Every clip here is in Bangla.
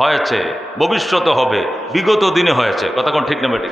হয়েছে, ভবিষ্যতে হবে, বিগত দিনে হয়েছে। কথা কোন ঠিক না বেটি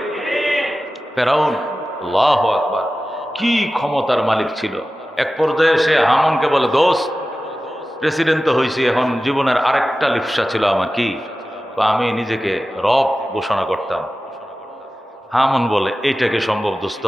ফেরাউন, আল্লাহ আকবার, কি ক্ষমতার মালিক ছিল? এক পর্যায়ে সে হামনকে বলে দোষ প্রেসিডেন্ট তো হয়েছি এখন জীবনের আরেকটা লিপসা ছিল আমার কি? আমি নিজেকে রব ঘোষণা করতাম। হামন বলে এইটাকে সম্ভব দোস্ত?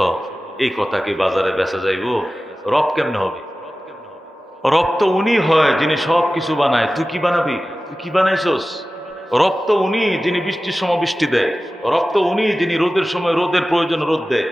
এই কথা কি বাজারে বেচা যাইব? রব কেমনে হবে? রব তো উনি হয়, যিনি সব কিছু বানায়। তুই কি বানাবি? তুই কি বানাইছস? রব তো উনি যিনি বৃষ্টির সময় বৃষ্টি দেয়, রক্ত উনি যিনি রোদের সময় রোদের প্রয়োজন রোদ দেয়,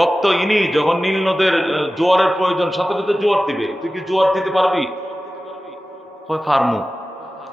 রক্ত ইনি যখন নীল নদের জোয়ারের প্রয়োজন, সাথে সাথে জোয়ার দিবে। তুই কি জোয়ার দিতে পারবি? কয় ফার্মু?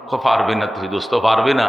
কয় পারবি না তুই দোস্ত পারবি না।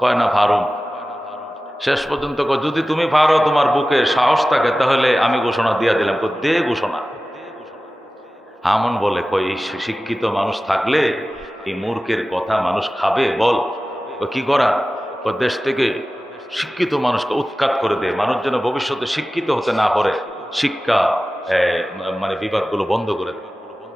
কয় না ফারুম? শেষ পর্যন্ত যদি তুমি পারো তোমার বুকে সাহস থাকে, তাহলে আমি ঘোষণা দিয়া দিলাম। দে ঘোষণা। হামন বলে কই শিক্ষিত মানুষ থাকলে এই মূর্খের কথা মানুষ খাবে, বল। কয়, কি করা? কয়, দেশ থেকে শিক্ষিত মানুষকে উৎখাত করে দেয়। মানুষ যেন ভবিষ্যতে শিক্ষিত হতে না পারে শিক্ষা মানে বিভাগগুলো বন্ধ করে দে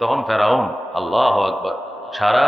তখন ফেরাউন আল্লাহ আকবার সারা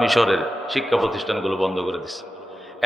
মিশরের শিক্ষা প্রতিষ্ঠানগুলো বন্ধ করে দিচ্ছে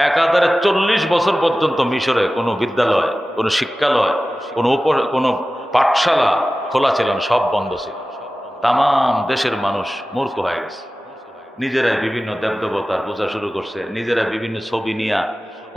একাধারে চল্লিশ বছর পর্যন্ত মিশরে কোনো বিদ্যালয় কোনো শিক্ষালয় কোনো উপ কোনো পাঠশালা খোলা ছিল সব বন্ধ ছিল। তাম দেশের মানুষ মূর্খ হয়ে গেছে। নিজেরাই বিভিন্ন দেবদেবতার পূজা শুরু করছে, নিজেরাই বিভিন্ন ছবি নিয়ে,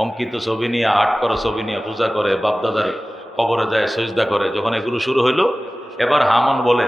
অঙ্কিত ছবি নিয়ে, আর্ট করা ছবি নিয়ে পূজা করে, বাপদাদার কবরে যায়, সজদা করে। যখন এগুলো শুরু হইল, এবার হামন বলে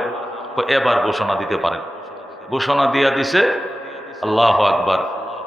এবার ঘোষণা দিতে পারেন ঘোষণা দিয়া দিছে, আল্লাহ আকবার।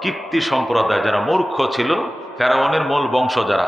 কীর্তি সম্প্রদায় যারা মূর্খ ছিল, ফেরাউনের মূল বংশ যারা,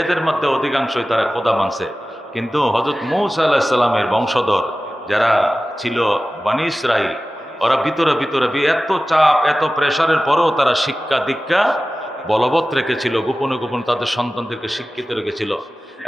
এদের মধ্যে অধিকাংশই তারা খোদা মানছে। কিন্তু হজরত মৌসা আলাহিসাল্লামের বংশধর যারা ছিল বানি ইসরাইল ওরা ভিতরে ভিতরে এত চাপ, এত প্রেশারের পরেও তারা শিক্ষা, দীক্ষা বলবৎ রেখেছিল, গোপনে গোপনে তাদের সন্তানদেরকে শিক্ষিত রেখেছিল।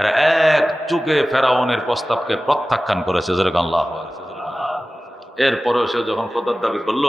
এরা এক যুগে ফেরাউনের প্রস্তাবকে প্রত্যাখ্যান করেছে যেরকম আল্লাহ এরপরেও সে যখন খোদার দাবি করল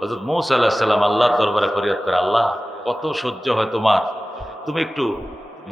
হজরত মৌসা আল্লাহ সাল্লাম আল্লাহর দরবারে ফরিয়াদ করে, আল্লাহ, কত সহ্য হয় তোমার? তুমি একটু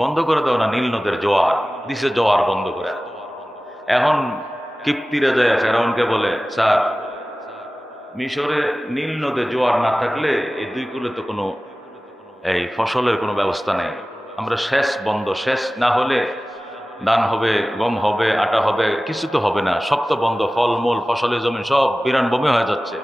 বন্ধ করে দাও না, নীল নদের জোয়ার দিছে জোয়ার বন্ধ করে এখন কিপ্তিরা যায়, ফেরাউনকে বলে, স্যার মিশরে নীল নদে জোয়ার না থাকলে এই দুই কুলে তো কোনো এই ফসলের কোনো ব্যবস্থা নেই। আমরা শেষ বন্ধ শেষ না হলে ধান হবে, গম হবে, আটা হবে, কিছু তো হবে না। সব তো বন্ধ, ফলমূল, ফসলের জমি সব বিরান বমি হয়ে যাচ্ছে।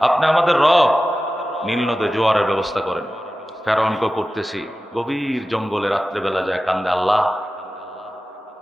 আপনি আমাদের রব নীল নদে জোয়ারের ব্যবস্থা করেন। ফেরাউনকে করতেছি। গভীর জঙ্গলে রাত্রেবেলা যায় কান্দে আল্লাহ।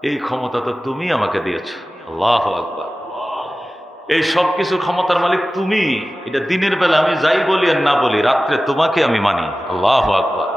এই ক্ষমতা তো তুমি আমাকে দিয়েছ। আল্লাহ আকবার। এই সব কিছু ক্ষমতার মালিক তুমি। এটা দিনের বেলা আমি যাই বলি আর না বলি, রাত্রে তোমাকে আমি মানি। আল্লাহ আকবার।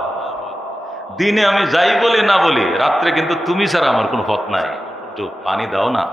দিনে আমি যাই বলি না বলি, রাত্রে কিন্তু তুমি ছাড়া আমার কোনো পথ নাই। একটু পানি দাও না।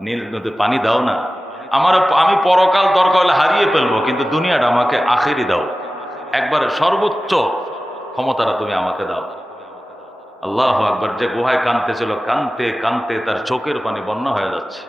নীল নদী পানি দাও না। আমার আমি পরকাল দরকার হলে হারিয়ে ফেলব, কিন্তু দুনিয়াটা আমাকে আখেরি দাও। একবারে সর্বোচ্চ ক্ষমতাটা তুমি আমাকে দাও। আল্লাহ আকবার, যে গুহায় কানতেছিল কানতে কানতে তার চোখের পানি বন্যা হয়ে যাচ্ছে।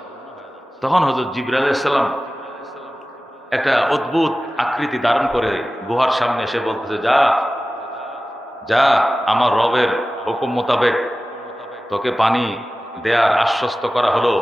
তখন হজরত জিবরা আলাইসাল্লাম একটা অদ্ভুত আকৃতি ধারণ করে গুহার সামনে এসে বলতেছে, যা যা, আমার রবের হুকুম মোতাবেক তোকে পানি দেয়ার আশ্বস্ত করা হলো।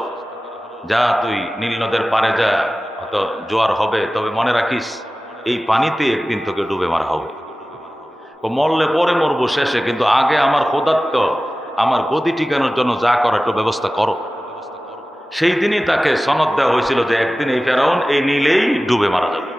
যা, তুই নীল নদের পারে যা হয়তো জোয়ার হবে। তবে মনে রাখিস, এই পানিতে একদিন তোকে ডুবে মারা হবে। মরলে পরে মরবো শেষে, কিন্তু আগে আমার খোদাত্ত আমার গদি টিকানোর জন্য যা করার একটু ব্যবস্থা করো। সেই দিনই তাকে সনদ দেওয়া হয়েছিল যে একদিন এই ফেরাউন এই নীলেই ডুবে মারা যাবে।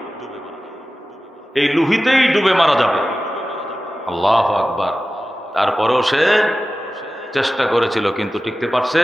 এই লুহিতেই ডুবে মারা যাবে। আল্লাহ আকবার। তারপরেও সে চেষ্টা করেছিল, কিন্তু টিকতে পারছে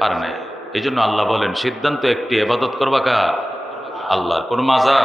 আর নাই। এই জন্য আল্লাহ বলেন, সিদ্ধান্ত একটি, এবাদত করবা কার? আল্লাহ কোনো মাজা,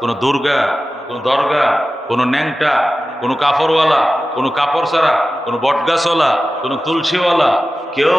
কোনো দুর্গা, কোনো দরগা, কোনো ন্যাংটা, কোনো কাপড়ওয়ালা, কোনো কাপড় ছাড়া কোনো বটগাছওয়ালা, কোনো তুলসীওয়ালা, কেউ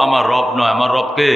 আমার রব নয়। আমার রবকে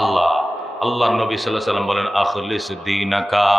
আল্লাহ আল্লাহ নবী সাল্লাম বলেন, আখলিস দিনাকা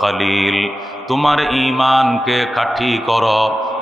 কালিল। তোমার ইমানকে কাঠি কর,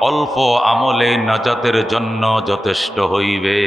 অল্প আমলে নাজাতের জন্য যথেষ্ট হইবে।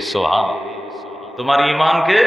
সোহা তোমার ইমানকে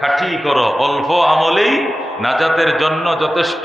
কাঠি কর, অল্প আমলেই নাজাতের জন্য যথেষ্ট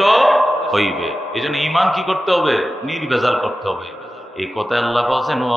হইবে। এই জন্য ইমান কি করতে হবে? নির্বেজাল করতে হবে। এই কথায় আল্লাহ বলছেন ও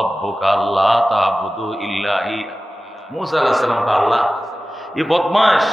রব্বুকা আল্লাহ মুসা আল্লাহ এই বদমাস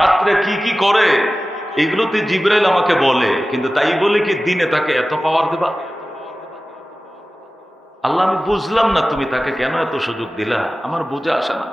রাত্রে কি কি করে? এগুলোতে জিব্রাইল আমাকে বলে, কিন্তু তাই বলে কি দিনে তাকে এত পাওয়ার দেবা? আল্লাহ, আমি বুঝলাম না তুমি তাকে কেন এত সুযোগ দিলা, আমার বুঝে আসে না।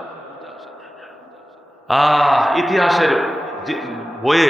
আহ, ইতিহাসের বইয়ে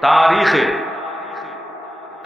তারিখে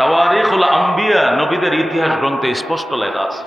তাওয়ারিখুল আম্বিয়া, নবীদের ইতিহাস গ্রন্থে স্পষ্ট লেখা আছে।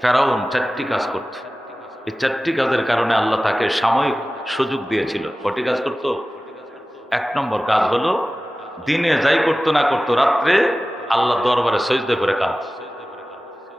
ফেরাউন চারটি কাজ করত। এই চারটি কাজের কারণে আল্লাহ তাকে সাময়িক সুযোগ দিয়েছিল। কটি কাজ করত? এক নম্বর কাজ হলো, দিনে যাই করতো না করতো, রাত্রে আল্লাহ দরবারে সজদে করে কাজ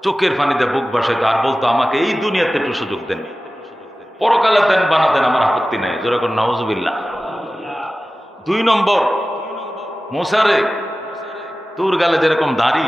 চোখের পানিতে বুক বাসাইতো, আর বলতো, আমাকে এই দুনিয়াতে একটু সুযোগ দেন। পরকালে দেন, বানা দেন, আমার আপত্তি নাই। যেরকম নওয়াজুবিল্লাহ দুই নম্বর, মোসারে তোর গালে যেরকম দাড়ি,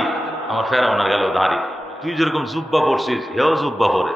আমার ফেরাউনার গেলেও দাড়ি। তুই যেরকম জুব্বা পড়ছিস হেও জুব্বা পরে।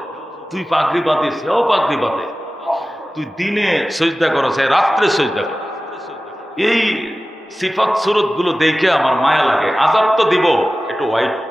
তুই পাগড়ি বাঁধিস হেও পাগড়ি বাঁধে। তুই দিনে সজদা করো, সে রাত্রে সজদা কর। এই সিফাত সুরতগুলো দেখে আমার মায়া লাগে। আজাব তো দিব, একটু ওয়াইট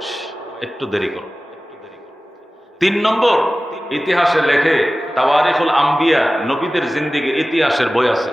একটু দেরি করো। তিন নম্বর, ইতিহাসে লেখে তাওয়ারিফুল আম্বিয়া, নবীদের জিন্দিগির ইতিহাসের বই আছে।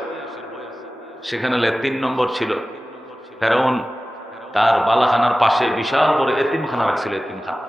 সেখানে তিন নম্বর ছিল, ফেরাউন তার বালাখানার পাশে বিশাল বড় এতিমখানা রাখছিল এতিমখানা।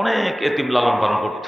অনেক এতিম লালন পালন করত।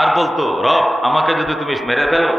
আর বলতো, রব, আমাকে যদি তুমি মেরে ফেলো,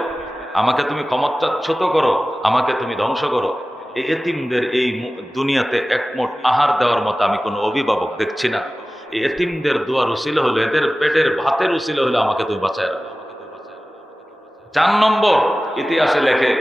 আমাকে তুমি ক্ষমতাচ্ছুত করো, আমাকে তুমি ধ্বংস করো, এই এতিমদের এই দুনিয়াতে একমোট আহার দেওয়ার মতো আমি কোনো অভিভাবক দেখছি না। এই এতিমদের দোয়ার উসিল হলো এদের পেটের ভাতের উসিল হলো আমাকে তুমি বাঁচায় রাখো। চার নম্বর ইতিহাসে লেখে,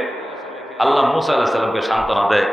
আল্লাহ মুসা আল্লাহ সাল্লামকে সান্ত্বনা দেয়।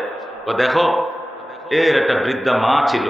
দেখো এর একটা বৃদ্ধা মা ছিল।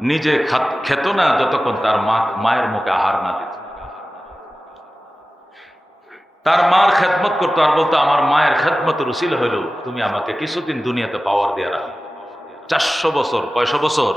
নিজে খেত না যতক্ষণ তার মা মায়ের মুখে আহার না দিত। তার মার খেদমত করতো আর বলতো, আমার মায়ের খেদমতের উসিল হইল, তুমি আমাকে কিছুদিন দুনিয়াতে পাওয়ার দিয়ে রাখো। চারশো বছর, কয়শো বছর?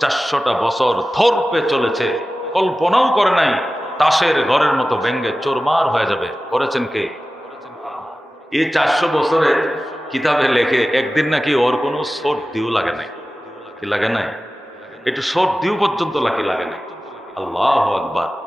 চারশোটা বছর থরপে চলেছে। কল্পনাও করে নাই, তাসের ঘরের মতো ভেঙ্গে চোরমার হয়ে যাবে। করেছেন কে? এই চারশো বছরে কিতাবে লেখে, একদিন নাকি ওর কোনো সোট দিও লাগে নাই। কি লাগে নাই? একটু সোট দিও পর্যন্ত লাকি লাগে নাই। আল্লাহ আকবার।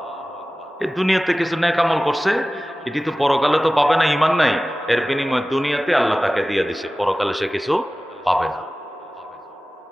এই দুনিয়াতে কিছু ন্যাক আমল করছে, এটি তো পরকালে তো পাবে না ইমান নাই। এর বিনিময়ে দুনিয়াতে আল্লাহ তাকে দিয়ে দিছে, পরকালে সে কিছু পাবে না।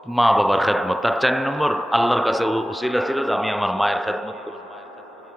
মা বাবার খেদমত, তার চার নম্বর, আল্লাহর কাছে উ- উসিলা ছিল যে আমি আমার মায়ের খেদমত করি।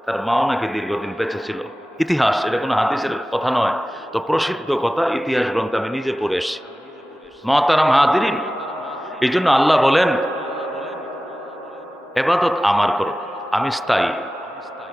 তার মাও নাকি দীর্ঘদিন বেঁচে ছিল। ইতিহাস, এটা কোনো হাদিসের কথা নয়। তো প্রসিদ্ধ কথা ইতিহাস গ্রন্থে আমি নিজে পড়ে এসেছি। মহতারাম হাদিরিন এই জন্য আল্লাহ বলেন, এবাদত আমার করো, আমি স্থায়ী,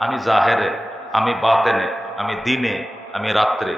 আমি জাহেরে, আমি বাতেনে, আমি দিনে, আমি রাত্রে,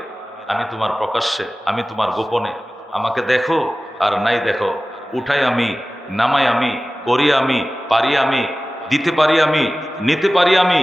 আমি তোমার প্রকাশ্যে, আমি তোমার গোপনে, আমাকে দেখো আর নাই দেখো, উঠাই আমি, নামাই আমি, করি আমি, পারি আমি, দিতে পারি আমি, নিতে পারি আমি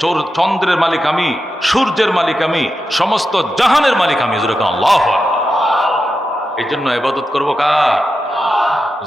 চোর চন্দ্রের মালিক আমি সূর্যের মালিক আমি সমস্ত জাহানের মালিক আমি যেরকম আল্লাহ এই জন্য এবাদত করবো কার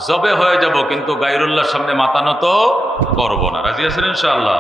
জবে হয়ে যাব কিন্তু গাইরুল্লাহর সামনে মাতানো তো করবো না রাজি আছেন ইনশাআল্লাহ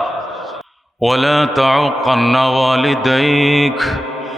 ولا تعقن والديك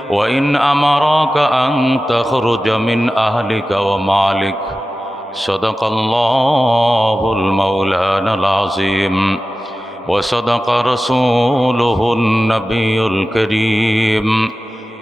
وإن أمراك أن تخرج من أهلك ومالك صدق الله المولانا العظيم وصدق رسوله النبي الكريم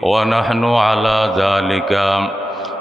ونحن على ذلك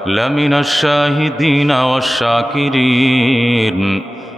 لمن الشاهدين والشاكرين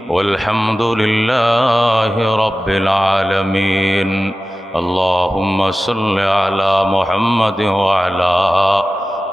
والحمد لله رب العالمين اللهم صل على محمد وعلى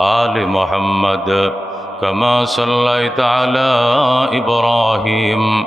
آل محمد كما صليت على إبراهيم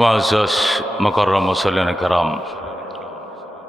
মহাজ মকরম সলিন কারাম।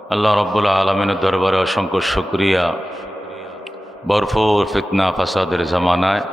আল্লাহ রব্বুল্লাহ আলমিনের দরবারে অসংখ্য শুক্রিয়া। বরফুর ফিতনা ফাসাদের জামানায়।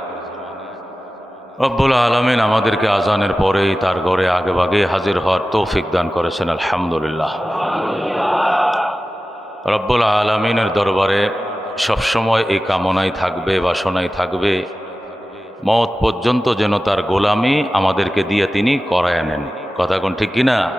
রব্বুল আলমিন আমাদেরকে আজানের পরেই তার ঘরে আগেভাগে হাজির হওয়ার তৌফিক দান করেছেন, আলহামদুলিল্লাহ। রব্বুল আলমিনের দরবারে সবসময় এই কামনাই থাকবে, বাসনাই থাকবে। মত পর্যন্ত যেন তার গোলামি আমাদেরকে দিয়ে তিনি করায় নেন। কথা কোন ঠিক কিনা?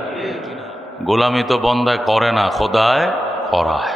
গোলামি তো বন্দায় করে না, খোদায় করায়।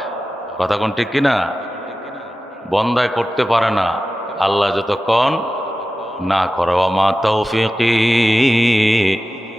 কথা কোন ঠিক কিনা? বন্দায় করতে পারে না, আল্লাহ যতক্ষণ না করে। মা তৌফিকি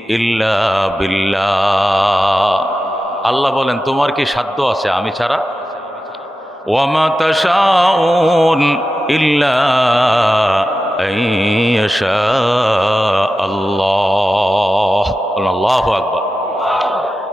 ইল্লা বিল্লাহ। আল্লাহ বলেন, তোমার কি সাধ্য আছে আমি ছাড়া? ওয়ামা তাশাউন ইল্লা আল্লাহ আল্লাহ আকবার।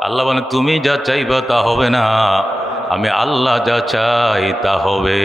আল্লাহ বলেন তুমি যা চাইবা তা হবে না। আমি আল্লাহ যা চাই তা হবে।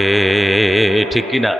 ঠিক কি না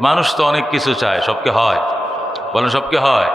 মানুষ তো অনেক কিছু চায় সবকে হয়? বলেন সবকে হয়?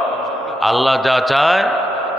আল্লাহ যা চায়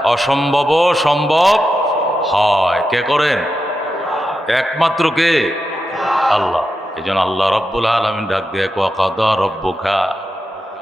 অসম্ভব সম্ভব হয়। কে করেন? একমাত্র কে? আল্লাহ। এই জন্য আল্লাহ রব্বুল আলমিন ডাক দিয়ে কাদা রব্বুখা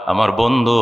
আমার বন্ধু,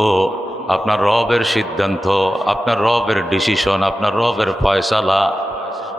আপনার রবের সিদ্ধান্ত, আপনার রবের ডিসিশন আপনার রবের ফয়সালা।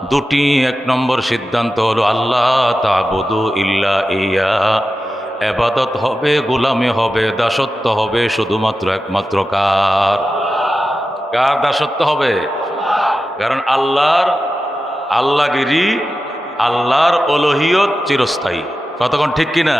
দুটি এক নম্বর সিদ্ধান্ত হলো, আল্লাহ তাবুদু ইল্লা ইয়া। এবাদত হবে, গোলামি হবে, দাসত্ব হবে, শুধুমাত্র একমাত্র কার? কার দাসত্ব হবে? কারণ আল্লাহর আল্লাহগিরি, আল্লাহর অলহিয়ত চিরস্থায়ী। কতক্ষণ ঠিক কিনা?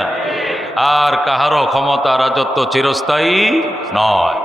আর কাহারও ক্ষমতা রাজত্ব চিরস্থায়ী নয়।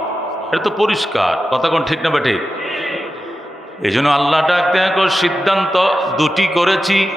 এটা তো পরিষ্কার কথা কোন ঠিক না বা ঠিক? এই জন্য আল্লাহ ডাক দেখো সিদ্ধান্ত দুটি করেছি।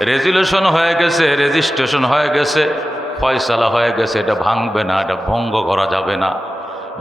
রেজুলেশন হয়ে গেছে, রেজিস্ট্রেশন হয়ে গেছে, ফয়সালা হয়ে গেছে, এটা ভাঙবে না, এটা ভঙ্গ করা যাবে না।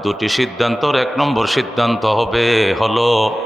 দুটি সিদ্ধান্তর, এক নম্বর সিদ্ধান্ত হবে, হলো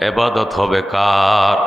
এবাদত হবে কার?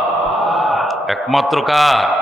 একমাত্র কার?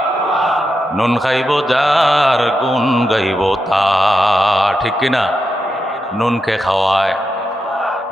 নুন খাইব, যার গুণ গাইব তার ঠিক কিনা? নুনকে খাওয়ায়?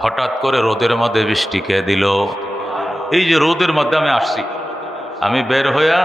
হঠাৎ করে রোদের মধ্যে বৃষ্টি কে দিল? এই যে রোদের মধ্যে আমি আসছি। আমি বের হইয়া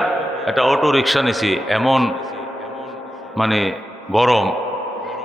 একটা অটো রিক্সা নিছি, এমন মানে গরম।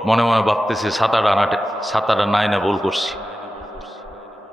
মনে মনে ভাবতেছি সাঁতার আনা সাঁতার নাই না ভুল করছি।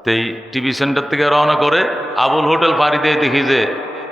তো এই টিভি সেন্টার থেকে রওনা করে আবুল হোটেল পাড়ি দিয়ে দেখি যে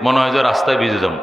মনে হয় যে রাস্তায় ভিজে যাব।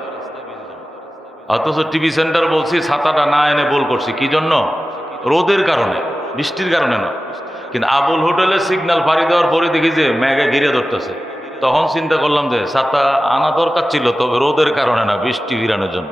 অথচ টিভি সেন্টার বলছি, ছাতাটা না এনে বল করছি। কি জন্য? রোদের কারণে, বৃষ্টির কারণে না। কিন্তু আবুল হোটেলে সিগন্যাল পাড়ি দেওয়ার পরে দেখি যে ম্যাগে ঘিরে ধরতেছে। তখন চিন্তা করলাম যে, ছাতা আনা দরকার ছিল, তবে রোদের কারণে না, বৃষ্টি বিরানোর জন্য।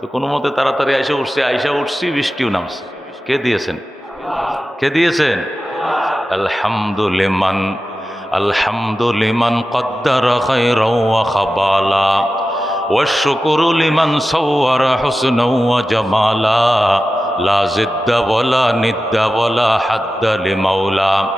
তো কোনো মতে তাড়াতাড়ি আইসা উঠছি আইসা উঠছি, বৃষ্টিও নামছে। কে দিয়েছেন? কে দিয়েছেন? আলহামদুলিমান আলহামদুলিমান কদ্দার খাবালা। والشكر لمن صور حسنا وجمالا لا زد ولا ند ولا حد لمولا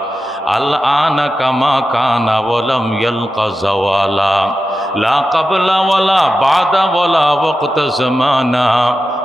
الآن كما كان ولم يلق زوالا لا قبل ولا بعد ولا وقت زمانا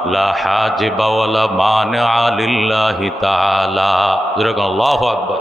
لا حاجب ولا مانع لله تعالى الله أكبر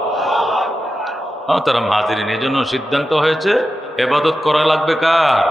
তারা হাজিরিন এই জন্য সিদ্ধান্ত হয়েছে এবাদত করা লাগবে কার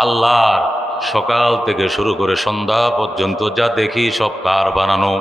আল্লাহর সকাল থেকে শুরু করে সন্ধ্যা পর্যন্ত যা দেখি সব কার বানানো।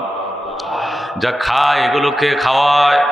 যা খায় এগুলোকে খাওয়ায়?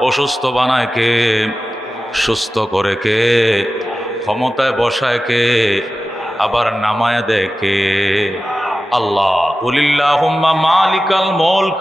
অসুস্থ বানায় কে? সুস্থ করে কে? ক্ষমতায় বসায় কে? আবার নামায় দেয় কে? আল্লাহ, উলিল্লাহুম্মা মালিকাল মুলক।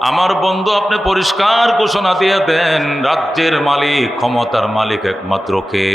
আমার বন্ধু আপনি পরিষ্কার ঘোষণা দিয়ে দেন, রাজ্যের মালিক, ক্ষমতার মালিক একমাত্র কে?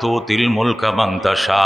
তুতিল মুলকা মান্তাসা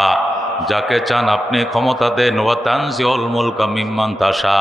যাকে চান আপনি ক্ষমতা দেন, ওয়া তানজিউল মুলকা মিম্মান তাসা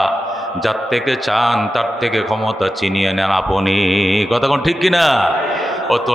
যার থেকে চান, তার থেকে ক্ষমতা চিনিয়ে নেন আপনি। কথা কোন ঠিক কিনা? ও তো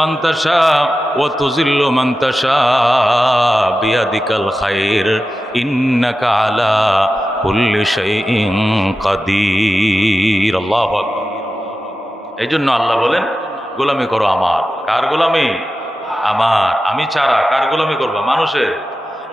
মান্তাসা ও তুজিল্লু মান্তাসা বিয়াদিকাল খাইর, ইন্নাকা আলা কুল্লি শাইইন কাদির। আল্লাহু আকবার। এই জন্য আল্লাহ বলেন, গোলামি করো আমার। কার গোলামি? আমার, আমি চারা কার গোলামি করবা? মানুষের।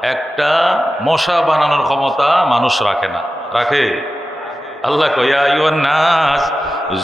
একটা মশা বানানোর ক্ষমতা মানুষ রাখে না। রাখে? আল্লাহ কয়া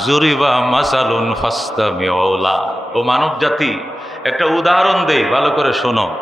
জুরিবা মাসালুন ফাস্তা ও মানব জাতি, একটা উদাহরণ দেই, ভালো করে শোনো।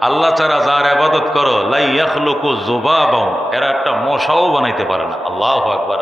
আল্লাহ ছাড়া যার আবাদত করো লাইয়াখলুকু যুবাবাও। এরা একটা মশাও বানাইতে পারে না। আল্লাহু আকবার।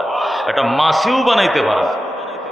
একটা মাসিও বানাইতে পারে না।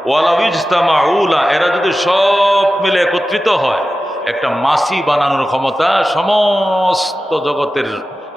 ওয়ালাউলা এরা যদি সব মিলে একত্রিত হয়, একটা মাসি বানানোর ক্ষমতা সমস্ত জগতের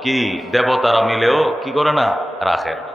কি দেবতারা মিলেও কি করে না? রাখে না।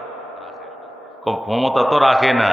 ক্ষমতা তো রাখে না।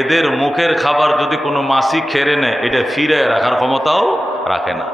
এদের মুখের খাবার যদি কোনো মাসি খেরে নেয়, এটা ফিরে রাখার ক্ষমতাও রাখে না।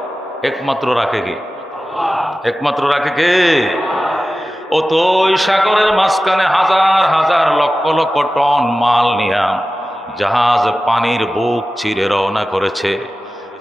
একমাত্র রাখে কি? একমাত্র রাখে কে? ও তো সাগরের মাঝখানে হাজার হাজার লক্ষ লক্ষ টন মাল নিয়া জাহাজ পানির বুক চিরে রওনা করেছে।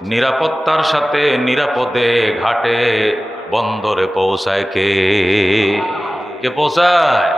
নিরাপত্তার সাথে নিরাপদে ঘাটে বন্দরে পৌঁছায় কে? কে পৌঁছায়?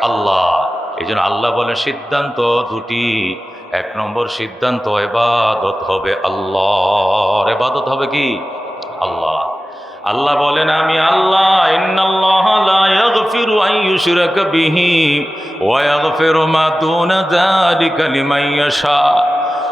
আল্লাহ। এই জন্য আল্লাহ বলে সিদ্ধান্ত দুটি। এক নম্বর সিদ্ধান্ত, এবাদত হবে আল্লাহর। এবাদত হবে কি? আল্লাহ। আল্লাহ বলেন, আমি আল্লাহ লা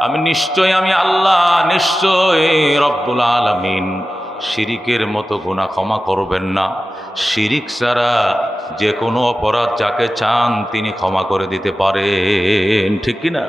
আমি নিশ্চয় আমি আল্লাহ নিশ্চয় রব্বুল আলামিন। শিরিকের মতো গুনাহ ক্ষমা করবেন না। শিরিক ছাড়া যে কোনো অপরাধ যাকে চান তিনি ক্ষমা করে দিতে পারেন। ঠিক কি না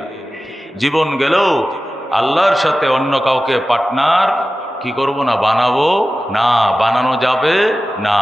জীবন গেলেও আল্লাহর সাথে অন্য কাউকে পার্টনার কি করব না, বানাবো? না, বানানো যাবে না।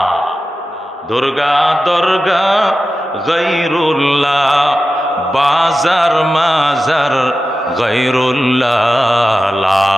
দুর্গা দুর্গা, গৈরুল্লাহ, বাজার, মাজার, গৈরুল্লাহ, লা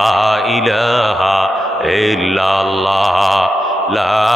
ইলাহা লা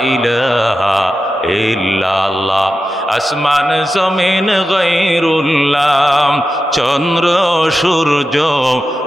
ইলাহা ইল্লাল্লাহ। আসমান, জমিন গৈরুল্লাহ চন্দ্র, সূর্য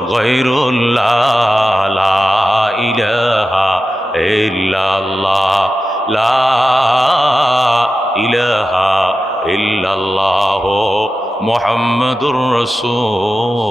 গৈরুল্লাহ ইলাহা ইল্লাল্লাহ। লা ইলাহা ইল্লাল্লাহ। মুহাম্মাদুর রাসূলুল্লাহ।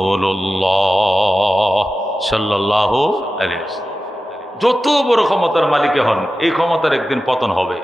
সাল্লাল্লাহু আলাইহি যত বড় ক্ষমতার মালিকে হন, এই ক্ষমতার একদিন পতন হবে।